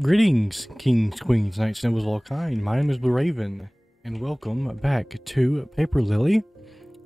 Greetings, kings, queens, knights, nobles of all kind. My name is BleweRaven, and welcome back to Paper Lily.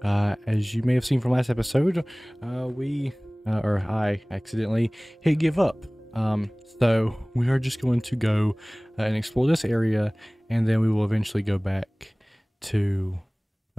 Uh, as you may have seen from last episode, uh, we, uh, or I, accidentally hit give up. Um, so we are just going to go uh, and explore this area, and then we will eventually go back to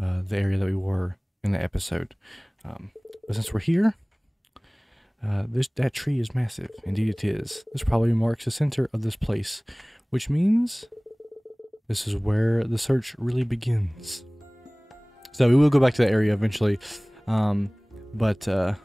uh, the area that we were in the episode. Um, but since we're here, uh, this that tree is massive. Indeed, it is. This probably marks the center of this place, which means this is where the search really begins. So we will go back to that area eventually, um, but uh,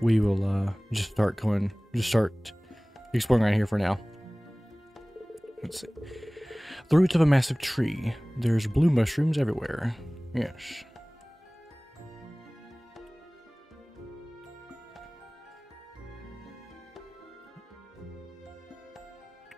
we will uh, just start going, just start exploring right here for now. Let's see. The roots of a massive tree. There's blue mushrooms everywhere. Yes.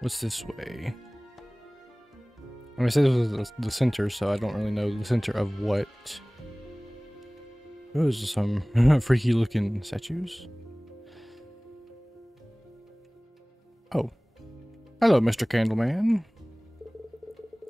What's this way? I mean, I said this was the, the center, so I don't really know the center of what. Those are some freaky looking statues. Oh. Hello, Mr. Candleman.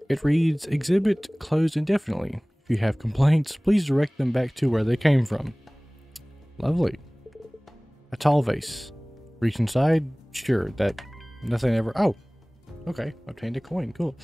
It reads, Exhibit closed indefinitely. If you have complaints, please direct them back to where they came from. Lovely. A tall vase. Reach inside? Sure, that Nothing ever. Oh, okay. Obtained a coin. Cool.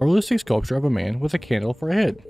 A realistic sculpture of a man with a candle for a head.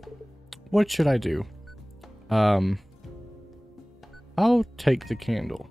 What should I do? Um, I'll take the candle.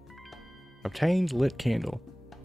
Obtained lit candle.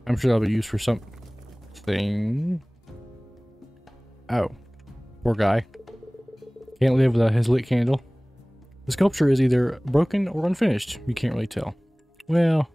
I'm sure that'll be used for something. Oh, poor guy. Can't live without his lit candle. The sculpture is either broken or unfinished. You can't really tell. Well.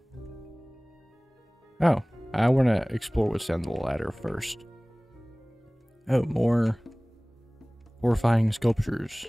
Oh, I want to explore what's down the ladder first. Oh, more horrifying sculptures.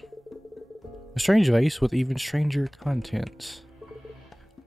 A strange vase with even stranger contents.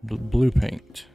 B blue paint.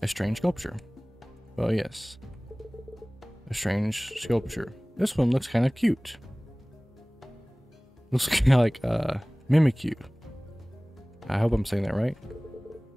A strange sculpture. Well, yes. A strange sculpture. This one looks kind of cute. Looks kind of like uh, Mimikyu. I hope I'm saying that right.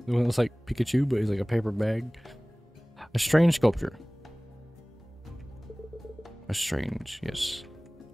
The one looks like Pikachu, but he's like a paper bag. A strange sculpture. A strange, yes.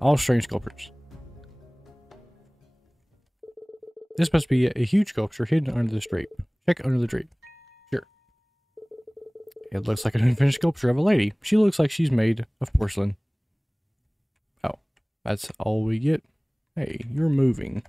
All strange sculptures. This must be a huge sculpture hidden under the drape. Check under the drape. Sure. It looks like an unfinished sculpture of a lady. She looks like she's made of porcelain. Oh, that's all we get. Hey, you're moving.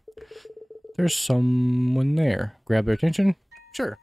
There's someone there. Grab their attention. Sure.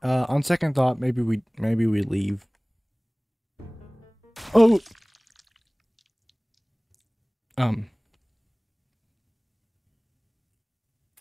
Uh, on second thought, maybe we maybe we leave. Oh. Um.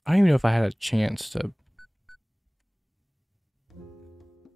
I don't even know if I had a chance to.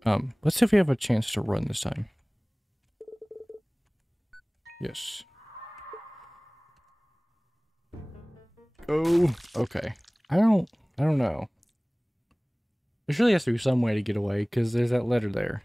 Um, let's see if we have a chance to run this time. Yes. Oh, Okay. I don't. I don't know. There surely has to be some way to get away, because there's that letter there.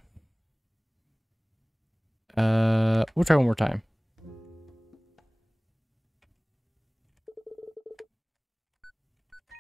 Uh, we'll try one more time.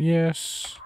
Yes.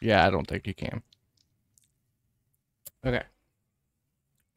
Yeah, I don't think you can. Okay.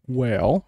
Well,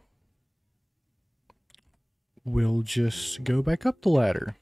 we'll just go back up the ladder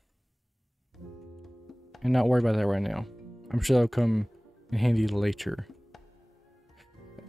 and not worry about that right now. I'm sure that'll come in handy later.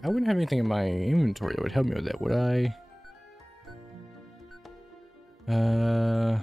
I wouldn't have anything in my inventory that would help me with that, would I? Uh,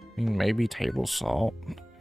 I mean, maybe table salt.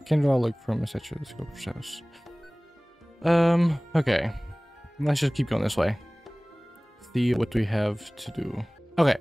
Can I look from a statue of the sculptor's house? Um, okay. Let's just keep going this way. See what we have to do. Okay.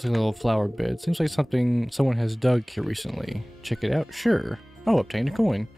It's like a little flower bed. Seems like something someone has dug here recently. Check it out. Sure. Oh, obtain a coin.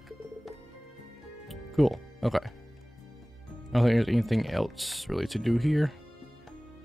Cool. Okay. I don't think there's anything else really to do here.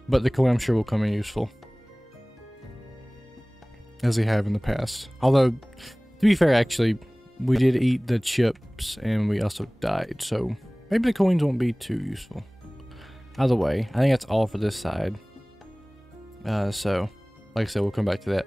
But the coin I'm sure will come in useful. As they have in the past. Although, to be fair, actually, we did eat the chips and we also died. So, maybe the coins won't be too useful. Either way, I think that's all for this side. Uh, so, like I said, we'll come back to that.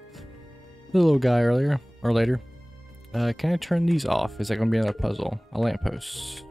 The little guy earlier or later. Uh, can I turn these off? Is that going to be another puzzle? A lamppost.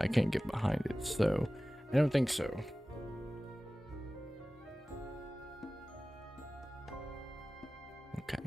I can't get behind it, so I don't think so. Okay.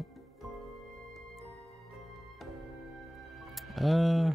Uh,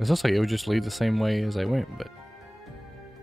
this looks like it would just lead the same way as I went, but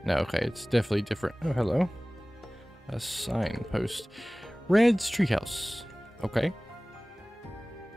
no, okay, it's definitely different. Oh, hello. A signpost. Red's Treehouse. Okay.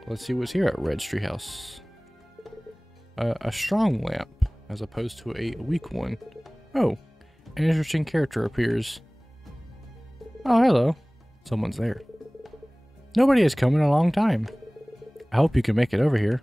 Let's see what's here at Red's Treehouse. Uh, a strong lamp, as opposed to a weak one. Oh, an interesting character appears. Oh, hello. Someone's there. Nobody has come in a long time. I hope you can make it over here.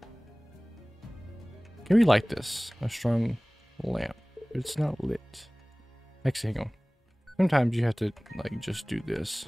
Can we light this? A strong lamp. It's not lit. Actually, hang on. Sometimes you have to, like, just do this.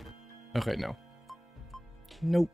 Okay, no. Nope.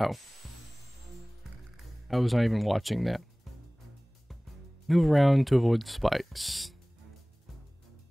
Oh. I was not even watching that. Move around to avoid spikes.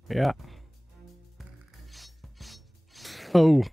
Yeah. Oh.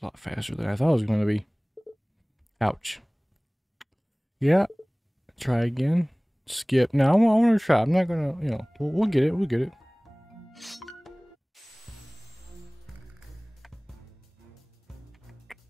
A lot faster than I thought it was going to be. Ouch. Yeah. Try again. Skip. Now I want to try. I'm not going to, you know, we'll, we'll get it. We'll get it.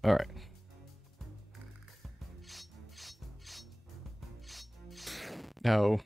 All right. No.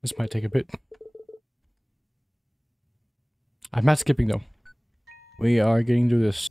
This might take a bit. I'm not skipping though. We are getting through this.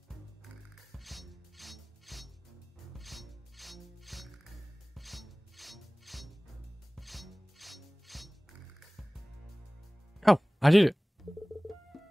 I did it.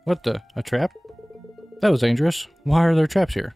What the? A trap? That was dangerous. Why are there traps here?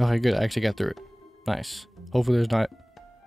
Okay, good. I actually got through it. Nice. Hopefully there's not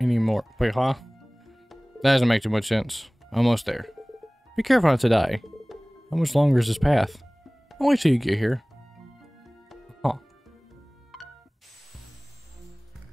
any more. Wait, huh? That doesn't make too much sense. Almost there. Be careful not to die. How much longer is this path? I'll wait till you get here. Huh.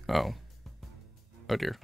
Oh. Oh dear.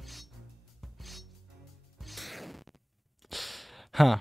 Huh.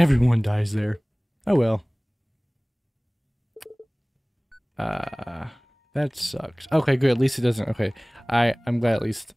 Everyone dies there. Oh well. Uh, that sucks. Okay, good. At least it doesn't. Okay, I I'm glad at least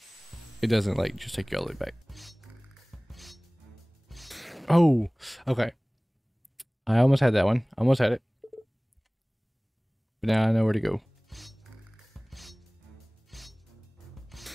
it doesn't like just take you all the way back. Oh, okay. I almost had that one. Almost had it. But now I know where to go.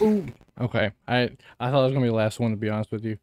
Ooh. Okay. I I thought it was gonna be the last one to be honest with you.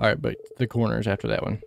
All right, but the corners after that one.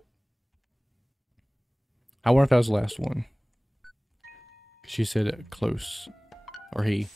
I wonder if that was the last one. She said close. Or he.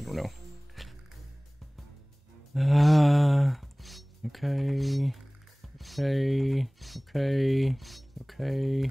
I don't know. Uh, okay. Okay. Okay. Okay.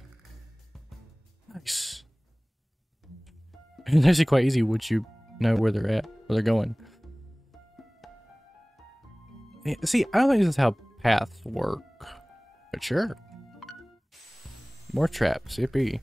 Nice. It's actually quite easy once you know where they're at, where they're going. See, I don't think this is how paths work. But sure. More traps, yippee.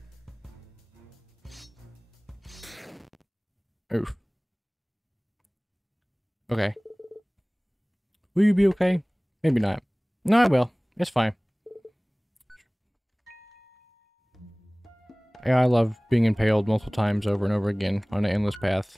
Oof. Okay. Will you be okay? Maybe not. No, I will. It's fine. Yeah, I love being impaled multiple times over and over again on an endless path.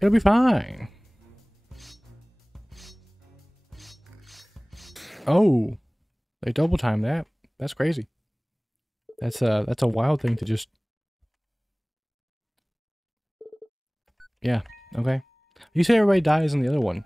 It'll be fine. Oh, they double time that. That's crazy. That's a that's a wild thing to just. Yeah. Okay. You say everybody dies in the other one.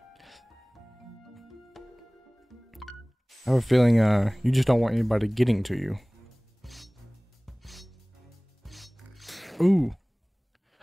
I have a feeling uh you just don't want anybody getting to you. Ooh.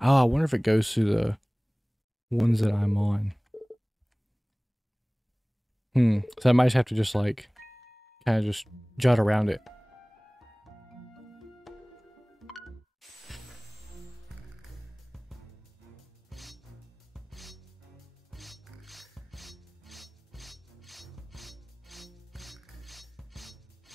Oh, I wonder if it goes to the ones that I'm on. Hmm. So I might just have to just like kind of just jot around it.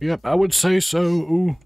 Yep, I would say so. Ooh.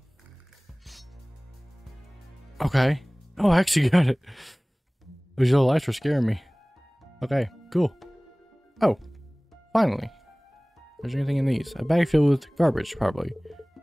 Okay. Oh, I actually got it. Those yellow lights were scaring me. Okay, cool. Oh, finally. Is there anything in these? A bag filled with garbage, probably.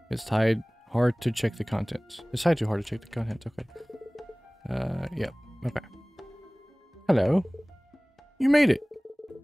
It's tied Hard to check the contents. Decide too hard to check the contents. Okay. Uh, yep. Okay. Hello. You made it.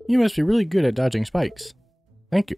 You must be really good at dodging spikes. Thank you.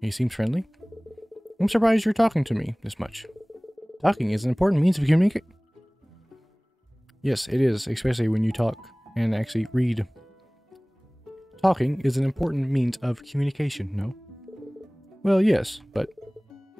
He seems friendly. I'm surprised you're talking to me this much. Talking is an important means of communication. Yes, it is, especially when you talk and actually read. Talking is an important means of communication, no? Well, yes, but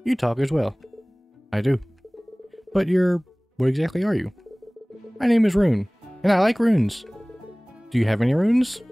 you talk as well. I do. But you're... what exactly are you? My name is Rune, and I like runes. Do you have any runes?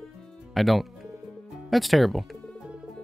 I don't. That's terrible.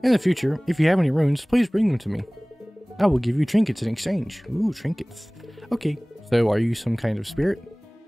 In the future, if you have any runes, please bring them to me. I will give you trinkets in exchange. Ooh, trinkets. Okay, so are you some kind of spirit?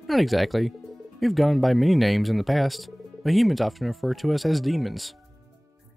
Not exactly. We've gone by many names in the past, but humans often refer to us as demons.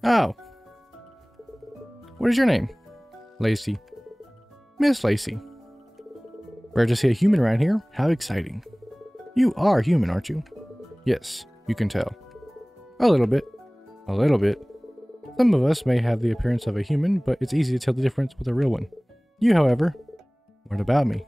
Oh. What is your name? Lacie. Miss Lacie. Rare to see a human around here? How exciting. You are human, aren't you? Yes, you can tell. A little bit. A little bit. Some of us may have the appearance of a human, but it's easy to tell the difference with a real one. You, however, what about me?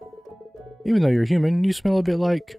Even though you're human, you smell a bit like...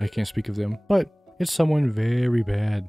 I can't speak of them, but it's someone very bad.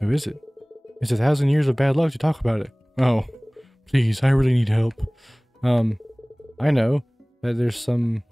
Who is it? It's a thousand years of bad luck to talk about it. Oh, please, I really need help. Um, I know that there's some...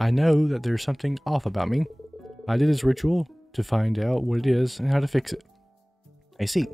I know that there's something off about me. I did this ritual to find out what it is and how to fix it. I see.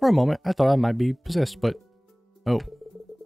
For a moment, I thought I might be possessed, but... Oh,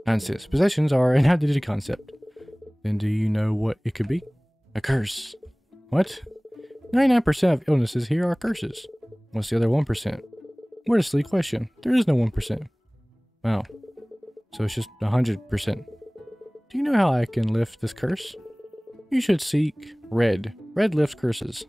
nonsense. Possessions are an outdated concept. Then do you know what it could be? A curse. What? 99% of illnesses here are curses. What's the other 1%? What a silly question. There is no 1%. Wow. So it's just 100%. Do you know how I can lift this curse? You should seek Red. Red lifts curses.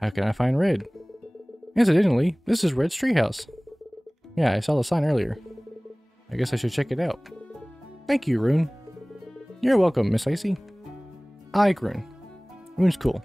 How can I find Red? Incidentally, this is Red's treehouse. Yeah, I saw the sign earlier. I guess I should check it out. Thank you, Rune. You're welcome, Miss Icy. I like Rune. Rune's cool.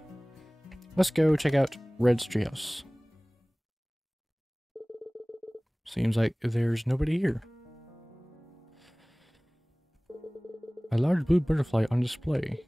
Let's go check out Red's treehouse. Seems like there's nobody here. A large blue butterfly on display.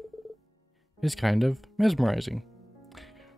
is kind of mesmerizing.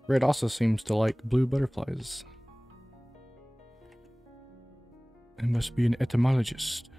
Red also seems to like blue butterflies. It must be an etymologist.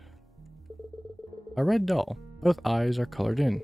A red doll. Both eyes are colored in.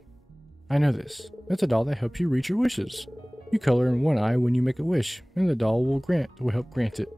I know this. It's a doll that helps you reach your wishes. You color in one eye when you make a wish, and the doll will grant will help grant it.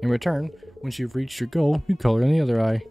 In return, once you've reached your goal, you color in the other eye,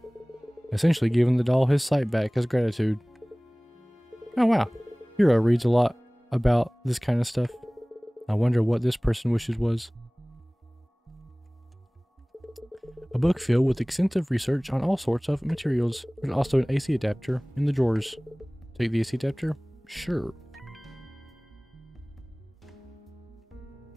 essentially giving the doll his sight back as gratitude. Oh wow, Hero reads a lot about this kind of stuff. I wonder what this person wishes was. Book filled with extensive research on all sorts of materials. There's also an AC adapter in the drawers. Take the AC adapter? Sure.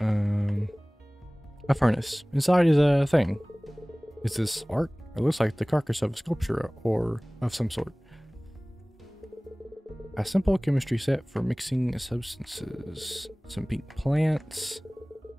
Um, a furnace. Inside is a thing. Is this art? It looks like the carcass of a sculpture or of some sort. A simple chemistry set for mixing substances. Some pink plants.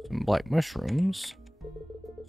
Some black mushrooms.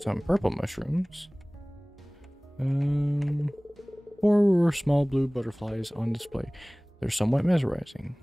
Some purple mushrooms. Um, four small blue butterflies on display. They're somewhat mesmerizing.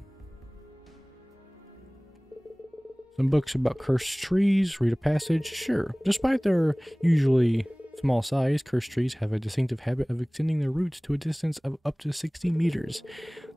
Some books about cursed trees. Read a passage. Sure. Despite their usually small size, cursed trees have a distinctive habit of extending their roots to a distance of up to 60 meters.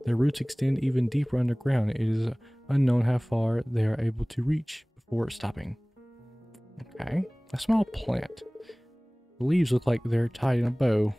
Their roots extend even deeper underground. It is unknown how far they are able to reach before stopping. Okay. A small plant. The leaves look like they're tied in a bow.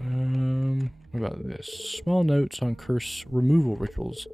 Um, what about this? Small notes on curse removal rituals.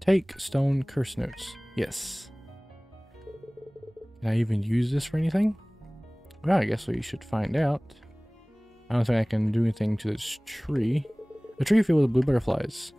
Take stone curse notes. Yes. Can I even use this for anything? Well, I guess we should find out. I don't think I can do anything to this tree. A tree filled with blue butterflies.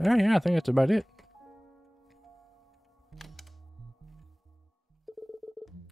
Alright, yeah, I think that's about it.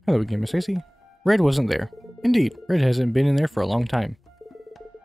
Hello again, Miss Lacie. Red wasn't there. Indeed, Red hasn't been in there for a long time.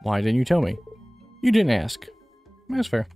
Why didn't you tell me? You didn't ask. That's fair.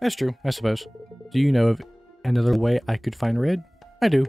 That's true, I suppose. Do you know of another way I could find Red? I do.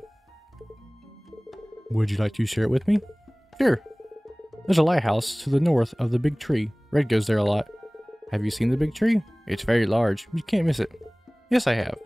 Would you like to share it with me? Sure. There's a lighthouse to the north of the big tree. Red goes there a lot. Have you seen the big tree? It's very large. You can't miss it. Yes, I have.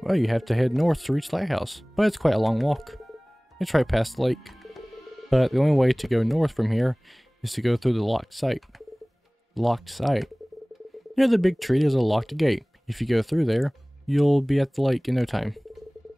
Well, you have to head north to reach the lighthouse, but it's quite a long walk. It's right past the lake. But the only way to go north from here is to go through the locked site. Locked site. Near the big tree is a locked gate. If you go through there, you'll be at the lake in no time.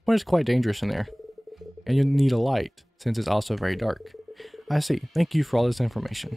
But it's quite dangerous in there. And you'll need a light, since it's also very dark. I see. Thank you for all this information.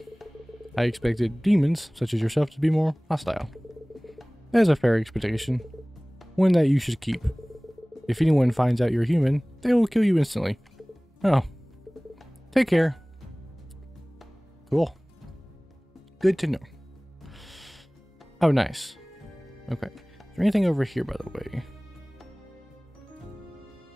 I expected demons, such as yourself, to be more hostile. That is a fair expectation. One that you should keep. If anyone finds out you're human, they will kill you instantly. Oh. Take care. Cool. Good to know. Oh, nice. Okay. Is there anything over here, by the way?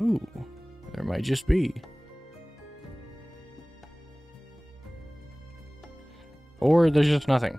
Ooh. There might just be. Or there's just nothing.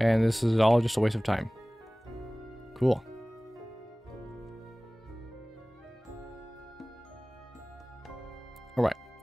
And this is all just a waste of time. Cool.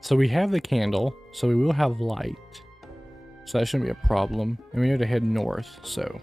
So we have the candle, so we will have light. So that shouldn't be a problem. And we need to head north, so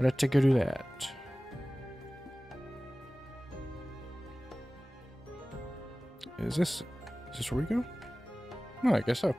let's go do that. Is this is this where we go? No, I guess so.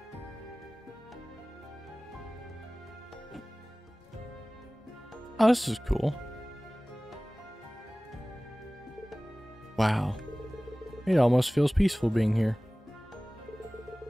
Oh, this is cool. Wow. It almost feels peaceful being here.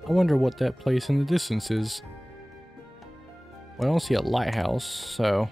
I wonder what that place in the distance is. Well, I don't see a lighthouse, so...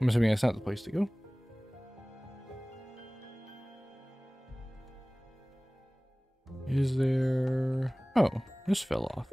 I'm assuming that's not the place to go. Is there... Oh, this fell off.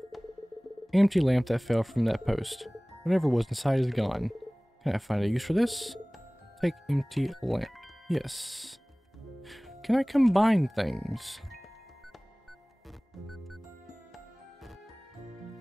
Empty lamp that fell from that post. Whatever was inside is gone. Can I find a use for this? Take empty lamp. Yes. Can I combine things?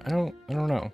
I don't I don't know.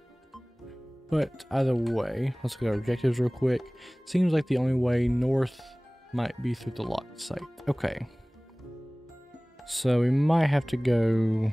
But either way, let's look at our objectives real quick. Seems like the only way north might be through the locked site. Okay. So we might have to go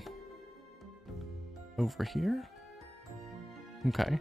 over here. Okay.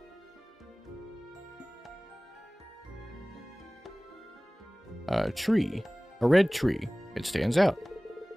A tree. A red tree. It stands out.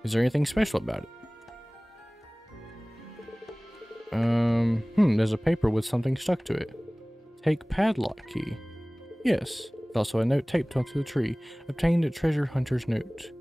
Is there anything special about it? Um, hmm, there's a paper with something stuck to it. Take padlock key. Yes. There's also a note taped onto the tree. Obtained a treasure hunter's note.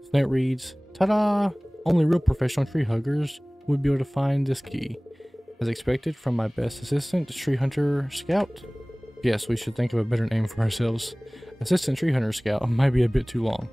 This note reads, Ta-da! Only real professional tree huggers would be able to find this key. As expected from my best assistant, Tree Hunter Scout. Yes, we should think of a better name for ourselves. Assistant Tree Hunter Scout might be a bit too long.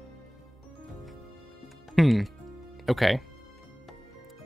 Hmm. Okay.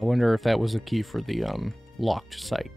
I wonder if that was the key for the um locked site.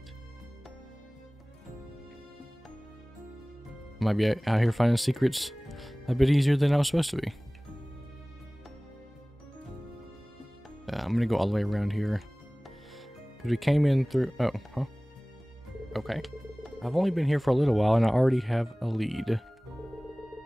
Might be out here finding secrets a bit easier than I was supposed to be. Uh, I'm gonna go all the way around here. Because we came in through... Oh, huh? Okay. I've only been here for a little while and I already have a lead.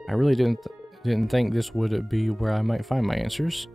I really didn't th didn't think this would be where I might find my answers.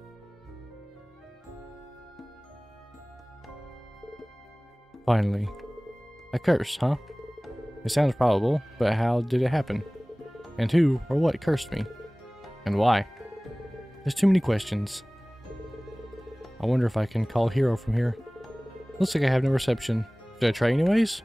Finally. A curse, huh? It sounds probable, but how did it happen? And who or what cursed me? And why? There's too many questions. I wonder if I can call Hero from here. Looks like I have no reception. Should I try anyways?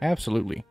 Absolutely.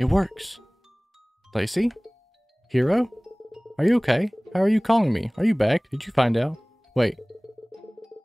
It works. Lacie? Hero? Are you okay? How are you calling me? Are you back? Did you find out? Wait.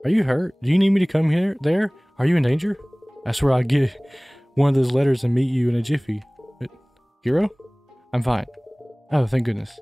Are you hurt? Do you need me to come here? There? Are you in danger? That's where I'll get one of those letters and meet you in a jiffy. Uh, but, Hero? I'm fine. Oh, thank goodness.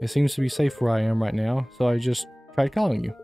It seems to be safe where I am right now, so I just tried calling you.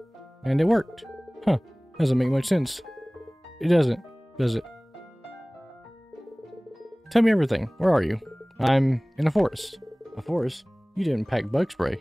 And it worked. Huh. Doesn't make much sense. It doesn't, does it? Tell me everything. Where are you? I'm in a forest. A forest? You didn't pack bug spray.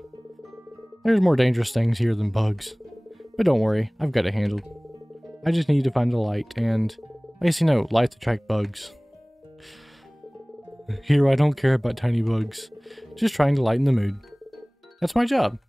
There's more dangerous things here than bugs. But don't worry, I've got it handled. I just need to find a light and... Basically no, lights attract bugs. Here I don't care about tiny bugs. Just trying to lighten the mood. That's my job.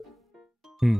Hmm.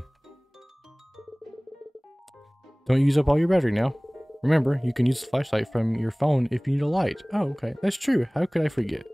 Don't use up all your battery now. Remember, you can use the flashlight from your phone if you need a light. Oh, okay. That's true. How could I forget?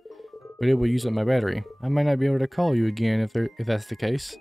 But it will use up my battery. I might not be able to call you again if, there, if that's the case.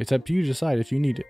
It's up to you to decide if you need it.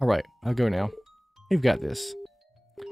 Alright, I'll go now. You've got this.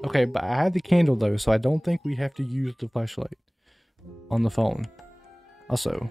Okay, but I have the candle though, so I don't think we have to use the flashlight on the phone. Also,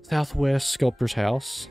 Southwest Sculptor's House.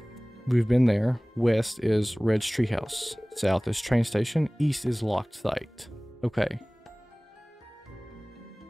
We've been there. West is Red's Treehouse. South is train station. East is locked site. Okay.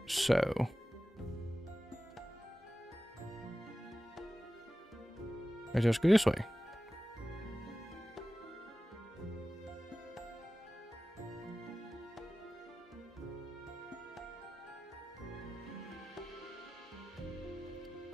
So. I just go this way.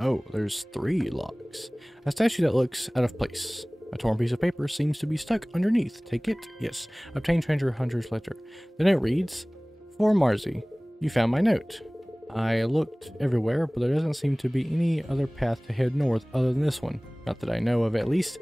Oh, there's three locks. A statue that looks out of place. A torn piece of paper seems to be stuck underneath. Take it? Yes. Obtain treasure hunter's letter. The note reads, For Marzi, you found my note. I looked everywhere, but there doesn't seem to be any other path to head north other than this one. Not that I know of, at least.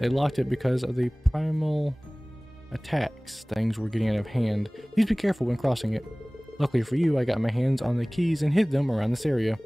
They locked it because of the primal attacks. Things were getting out of hand. Please be careful when crossing it. Luckily for you, I got my hands on the keys and hid them around this area.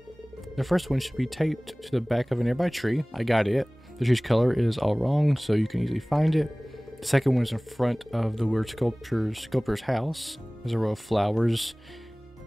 The first one should be taped to the back of a nearby tree. I got it. The tree's color is all wrong, so you can easily find it. The second one is in front of the weird sculptor's sculptor's house. There's a row of flowers,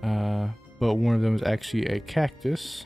uh, but one of them is actually a cactus.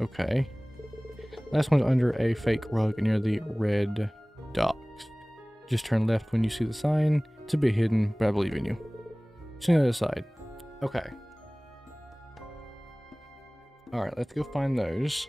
Okay. Last one's under a fake rug near the red docks. Just turn left when you see the sign. It's a bit hidden, but I believe in you. See on the other side. Okay. Alright, let's go find those.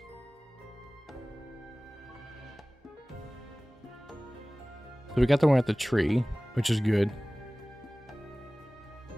So we got the one at the tree, which is good.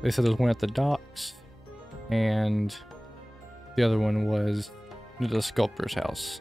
They said there's one at the docks, and the other one was the sculptor's house.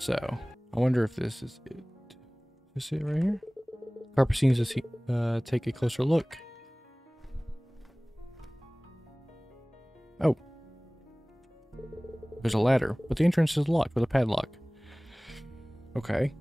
So, I wonder if this is it. Is it right here? Carper seems to see, uh, take a closer look. Oh, there's a ladder, but the entrance is locked with a padlock. Okay.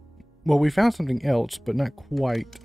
Well, we found something else, but not quite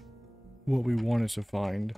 what we wanted to find.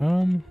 Um...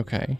Okay.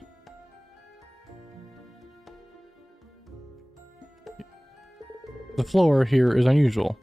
The floor here is unusual.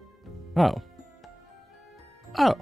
Oh. Oh.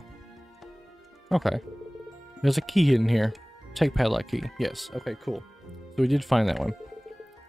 Okay. There's a key hidden here. Take padlock key. Yes. Okay, cool. So we did find that one.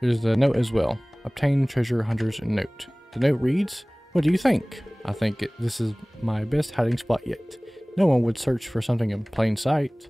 There's a note as well. Obtain treasure hunter's note. The note reads, What do you think? I think it, this is my best hiding spot yet. No one would search for something in plain sight.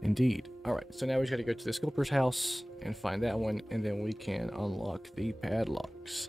Indeed. Alright, so now we just gotta go to the sculptor's house and find that one, and then we can unlock the padlocks.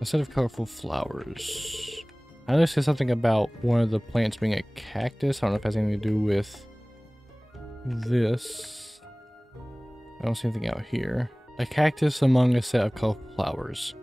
A set of colorful flowers. I it says something about one of the plants being a cactus. I don't know if it has anything to do with this. I don't see anything out here. A cactus among a set of colorful flowers.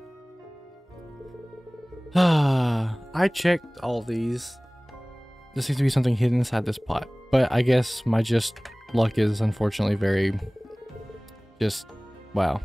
Ah, I checked all these. There seems to be something hidden inside this pot. But I guess my just luck is unfortunately very... Just... Wow.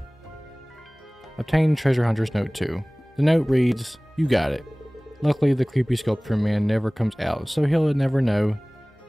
Obtain treasure hunter's note 2. The note reads, You got it. Luckily, the creepy sculpture man never comes out, so he'll never know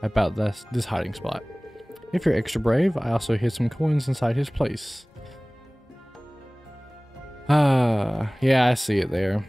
about this, this hiding spot. If you're extra brave, I also hid some coins inside his place. Ah, yeah, I see it there.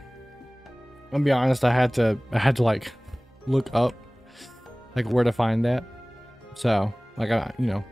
I'll be honest, I had to, I had to like look up like where to find that. So, like, I, you know,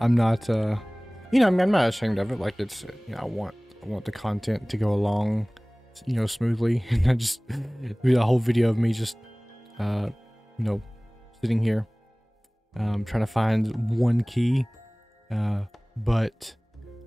I'm not, uh, you know, I mean, I'm not ashamed of it. Like, it's, you know, I want, I want the content to go along you know, smoothly. And I just do a whole video of me just, uh, you know, sitting here, um, trying to find one key. Uh, but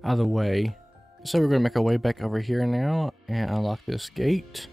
either way, so we're going to make our way back over here now and unlock this gate.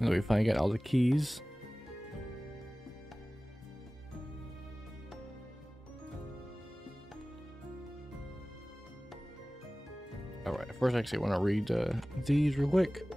And we finally got all the keys. First I actually want to read uh, these real quick.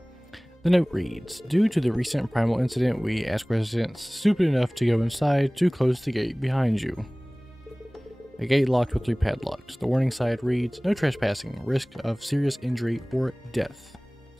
The note reads, Due to the recent primal incident, we ask residents stupid enough to go inside to close the gate behind you. A gate locked with three padlocks. The warning side reads, no trespassing, risk of serious injury or death.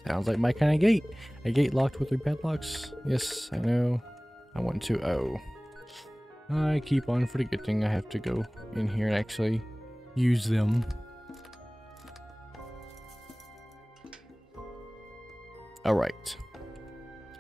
Sounds like my kind of gate. A gate locked with three padlocks. Yes, I know. I want to, oh. I keep on forgetting I have to go in here and actually use them. Alright.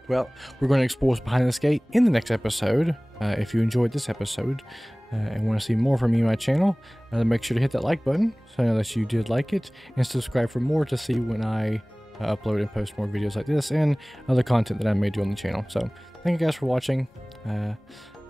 Well, we're going to explore what's behind this gate in the next episode. Uh, if you enjoyed this episode uh, and want to see more from me on my channel, uh, make sure to hit that like button so I know that you did like it, and subscribe for more to see when I uh, upload and post more videos like this and other content that I may do on the channel. So, thank you guys for watching. Uh,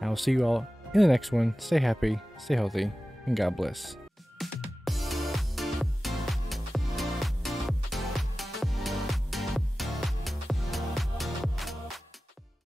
I will see you all in the next one. Stay happy, stay healthy, and God bless.